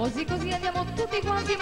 Così così andiamo tutti quanti in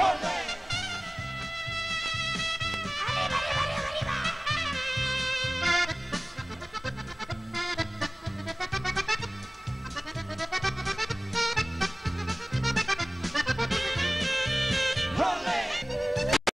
Corner!